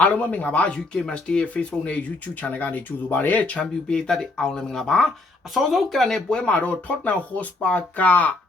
အားလုံးပဲမင်္ဂလာပါ UK Master ရဲ့ Facebook နဲ့ YouTube Channel ကနေကြိုဆိုပါရစေ Champion ပေးသက်တဲ့အောင်လည်းမင်္ဂလာပါအစောဆုံးကန်တဲ့ပွဲမှာတော့ Tottenham Hotspur က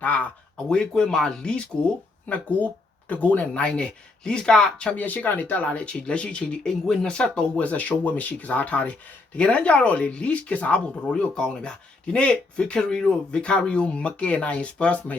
ဒါအဝေးကွင်းမှာ Leeds ကို2ဂိုး တကိုးနဲ့နိုင်တယ် Leeds က Championship ကနေတက်လာတဲ့အချိန်လက်ရှိအချိန်ဒီအိမ်ကွင်း23ပွဲဆက်ရှုံးပွဲမရှိကစားထားတယ်တကယ်တမ်းကျတော့လေ Leeds ကစားပုံတော်တော်လေးကိုကောင်းတယ်ဗျာဒီနေ့ Victory တို့ Vicario မကယ်နိုင် Spurs မ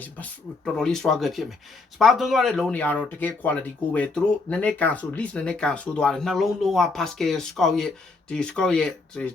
တော်တော်လေး struggle ဖြစ်မယ် Spurs သွင်းသွားတဲ့လုံးတွေကတော့တကယ် quality ကိုပဲသူတို့နည်းနည်းကန်ဆို Leeds နည်းနည်းကန်ဆိုသွားတယ်နှလုံးလုံးက Pascal Scott ရဲ့ ဒီ Scott ရဲ့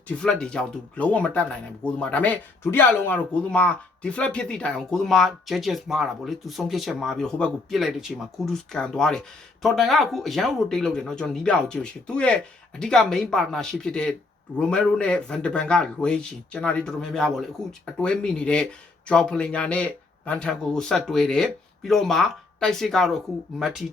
deflect တွေကြောင့်သူလုံးဝမတက်နိုင်နိုင်ဘူးကိုသမားဒါပေမဲ့ဒုတိယလုံးကတော့ကိုသမား deflect ဖြစ်သည့်တိုင်အောင်ကိုသမား judges မှားတာဗောလေသူဆုံးဖြတ်ချက်မှားပြီးတော့ဟိုဘက်ကိုပြစ်လိုက်တဲ့အချိန်မှာ Kudus ကန်သွားတယ်ထော်တန်ကအခုအရန် rotate လုပ်တယ်เนาะကျွန်တော်နီးပြအောင်ကြည့်လို့ရှိရင်သူ့ရဲ့အဓိက main partnership ဖြစ်တဲ့ Romero နဲ့ Van de Ven ကလွဲရှင်ကျွန်တော်ဒီတော်တော်များများပေါ့လေအခုအတွဲမိနေတဲ့ Joao Plinga နဲ့ Van Tan ကိုဆက်တွဲတယ်ပြီးတော့မှ တိုက်စစ်ကတော့အခု Matty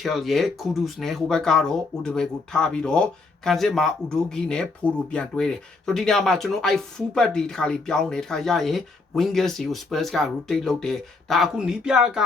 Tel ရဲ့ Kudus နဲ့ဟိုဘက်ကတော့ Udebe ကိုထားပြီးတော့ခံစစ်မှာ Udogi နဲ့ Fodo ပြန်တွဲတယ်ဆိုတော့ဒီနေရာမှာကျွန်တော်အဲ full back ဒီတစ်ခါလေးပြောင်းတယ်တစ်ခါရရင် wingers ကို Spurs က rotate လုပ်တယ်ဒါအခုနီးပြက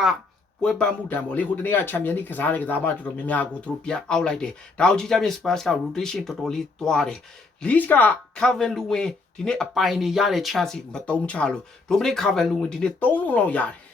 ပွဲပန်းမှုတံပေါ့လေဟိုတနေ့ကချန်ပီယံလိကစားတဲ့ကစားမတော်တော်များများကိုသူတို့ပြန်အောက်လိုက်တယ်ဒါအောင်ကြီးကြပြ Spurs က rotation တော်တော်လေးသွားတယ် Leeds က Calvin Lewin ဒီနေ့အပိုင်နေရတဲ့ chance မတုံးချလို့ Dominic Calvin Lewin ဒီနေ့3လုံးလောက်ရတယ်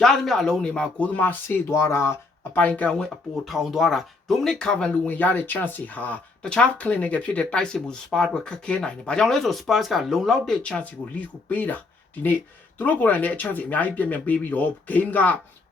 ရသမျှအလုံးတွေမှာကိုသမားဆေးသွားတာအပိုင်ကန်ဝင်းအပေါ်ထောင်သွားတာ Dominic Calvin Lewin ရတဲ့ chance ဟာတခြား clinical ဖြစ်တဲ့တိုက်စစ်မှု Spurs အတွက်ခက်ခဲနိုင်တယ်။ဘာကြောင့်လဲဆို Spurs ကလုံလောက်တဲ့ chance ကို Leeds ကိုပေးတာဒီနေ့သူတို့ကိုယ်တိုင်လည်း chance အများကြီးပြင်ပြင်ပေးပြီးတော့ game က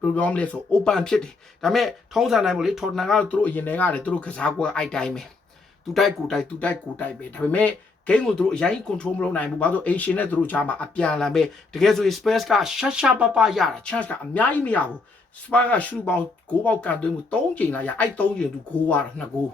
program လဲဆို open ဖြစ်တယ်။ဒါပေမဲ့ထုံးစံတိုင်းပေါ့လေ Tottenham ကသူတို့အရင်တည်းကလည်းသူတို့ကစားကွက်အိုက်တိုင်းပဲ။သူတိုက်ကိုတိုက်သူတိုက်ကိုတိုက်ပဲ။ဒါပေမဲ့ game ကိုသူတို့အရင် control မလုပ်နိုင်ဘူး။ဘာလို့ Asian နဲ့သူတို့ကြားမှာအပြန်အလှန်ပဲတကယ်ဆိုရင် Spurs ကရှက်ရှာပပရတာ chance ကအများကြီးမရဘူး။ Spurs ကရှုပေါင်းဂိုးပေါက်ကန်သွင်းမှု3ချိန်လာရအဲ့3ချိန်သူဂိုးသွားတာ2ဂိုး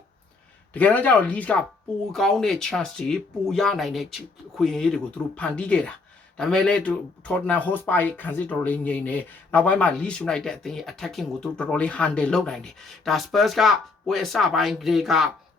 တကယ်တော့ကျတော့ Leeds ကပူကောင်းတဲ့ chance တွေပူရနိုင်တဲ့ခွင့်ရေးတွေကိုသူတို့ဖန်တီးခဲ့တာဒါပေမဲ့လည်း Tottenham Hotspur ရဲ့ခံစစ်တော်လေးငြိမ်နေနောက်ပိုင်းမှာ Leeds United အသင်းရဲ့ attacking ကိုသူတို့တော်တော်လေး handle လုပ်နိုင်တယ်ဒါ Spurs ကပွဲအစပိုင်းကလေးက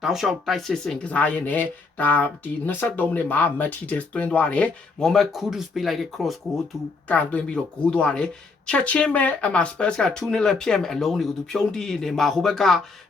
တောက်လျှောက်တိုက်စစ်စင်ကစားရင်းနဲ့ဒါဒီ23မိနစ်မှာ Matites သွင်းသွားတယ်မိုဟမက်ခူဒူစ်ပေးလိုက်တဲ့ cross ကိုသူကန်သွင်းပြီးတော့ဂိုးသွားတယ်ချက်ချင်းပဲအမ Spurs က2 0လက်ဖြစ်မဲ့အလုံးတွေကိုသူဖြုံးတီးနေမှာဟိုဘက်က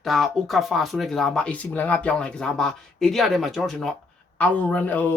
ဒါ Okafa ဆိုတဲ့ကစားမ AC Milan ကပြောင်းလိုက်ကစားမ area ထဲမှာကျွန်တော်ထင်တော့ Aaron Run ဟို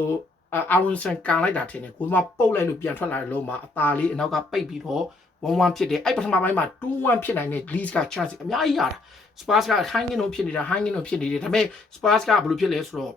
အာဝန်ဆန်ကန်လိုက်တာထင်တယ်ကိုမပုတ်လိုက်လို့ပြန်ထွက်လာတဲ့လုံးမှာအตาလေးအနောက်ကပိတ်ပြီးတော့ 1-1ဖြစ်တယ်အဲ့ပထမပိုင်းမှာ2-1ဖြစ်နိုင်တဲ့ Leeds က chance အများကြီးရတာ Spurs က hanging လုံးဖြစ်နေတာ hanging လုံးဖြစ်နေတယ်ဒါပေမဲ့ Spurs ကဘယ်လိုဖြစ်လဲဆိုတော့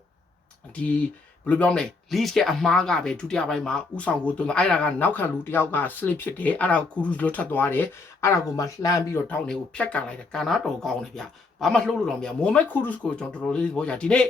ဒီဘယ်လိုပြောမလဲ Leeds ကအမားကပဲဒုတိယပိုင်းမှာဥဆောင်ကိုတွန်းအဲ့ဒါကနောက်ခံလူတယောက်က slip ဖြစ်တယ်အဲ့ဒါကို Kudus လွတ်ထွက်သွားတယ်အဲ့ဒါကိုမှလှမ်းပြီးတော့ထောင်းတွေကိုဖြတ်ကန်လိုက်တယ်ကန်နာတော်ကောင်းတယ်ဗျဘာမှလှုပ်လို့တော့မရမိုဟမက် Kudus ကိုကျွန်တော်တော်တော်လေးသဘောကျဒီနေ့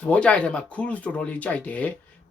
သဘောကျတဲ့ထဲမှာ Kudus တော်တော်လေးကြိုက်တယ်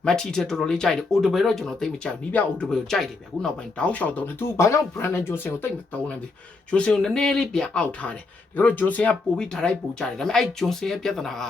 မက်တီတဲ့တော်တော်လေးကြိုက်တယ်အိုတိုဘယ်တော့ကျွန်တော်သိမကြိုက်ဘူးနီးပြအိုတိုဘယ်ကိုကြိုက်တယ်ဗျအခုနောက်ပိုင်းတောင်းလျှောက်တော့သူဘာကြောင့် Brandon Johnson ကိုသိမတုံးလဲမသိဂျွန်ဆင်ကိုနည်းနည်းလေးပြန်အောက်ထားတယ်ဒါကြောင့်ဂျွန်ဆင်ကပို့ပြီးဓာတ်ရိုက်ပို့ကြတယ်ဒါပေမဲ့အဲ့ဂျွန်ဆင်ရဲ့ပြဿနာက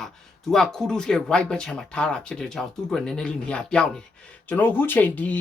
သူကခူဒုစ်ရဲ့ right back ချမ်းမှာထားတာဖြစ်တဲ့ကြောင့်သူ့အတွက်နည်းနည်းလေးနေရာပြောင်းနေတယ်ကျွန်တော်အခုချိန်ဒီ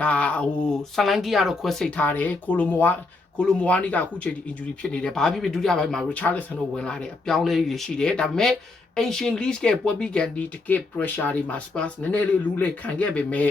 ဒါဟိုဆလန်ကီကတော့ခွဲစိတ်ထားတယ်ကိုလိုမိုဝါကိုလိုမိုဝါနီကအခုချိန်ဒီ injury ဖြစ်နေတယ်ဘာဖြစ်ဖြစ်ဒုတိယပိုင်းမှာ Richarlison တို့ဝင်လာတယ်အပြောင်းလဲတွေရှိတယ်ဒါပေမဲ့ ancient league ကပွဲပြီးကန်ဒီတကယ် pressure တွေမှာ Spurs နည်းနည်းလေးလူးလေးခံခဲ့ပေမဲ့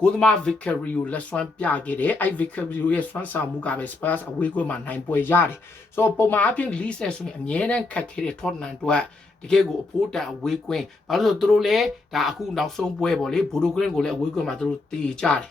ကိုသမား victory ကိုလက်စွမ်းပြခဲ့တယ်အဲ့ victory ရဲ့စွမ်းဆောင်မှုကပဲ Spurs အဝေးကွင်းမှာနိုင်ပွဲရတယ်ဆိုတော့ပုံမှန်အဖြစ် league နဲ့ဆိုရင်အမြဲတမ်းခက်ခဲတဲ့ Tottenham တို့တကယ်ကိုအဖိုးတန်အဝေးကွင်းဘာလို့လဲဆိုသူတို့လည်းဒါအခုနောက်ဆုံးပွဲပေါ့လေဘူဒိုဂရင်းကိုလည်းအဝေးကွင်းမှာသူတို့တည်ကြတယ်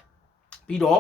ပြီးတော့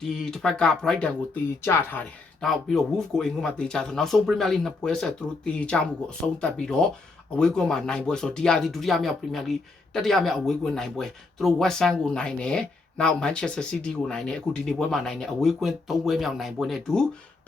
ဒီတစ်ဖက်က Brighton ကိုတည်ကြထားတယ်နောက်ပြီးတော့ Wolf ကိုအင်္ဂုမှာတည်ကြဆိုနောက်ဆုံး Premier League နှစ်ပွဲဆက်သူတို့တည်ကြမှုကိုအဆုံးသတ်ပြီးတော့ အဝေးကွင်းမှာနိုင်ပွဲဆိုဒီယာဒီဒုတိယမြောက်ပရီးမီယာလိတတိယမြောက်အဝေးကွင်းနိုင်ပွဲသူတို့ West Ham ကိုနိုင်တယ်နောက် Manchester City ကိုနိုင်တယ်အခုဒီနေ့ပွဲမှာနိုင်တယ်အဝေးကွင်း၃ပွဲမြောက်နိုင်ပွဲနဲ့တူ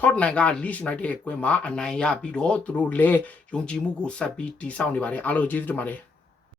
Tottenham က Leeds United ရဲ့ကွင်းမှာအနိုင်ရပြီးတော့သူတို့လည်းယုံကြည်မှုကိုဆက်ပြီးတည်ဆောက်နေပါတယ်အားလုံးကျေးဇူးတင်ပါတယ်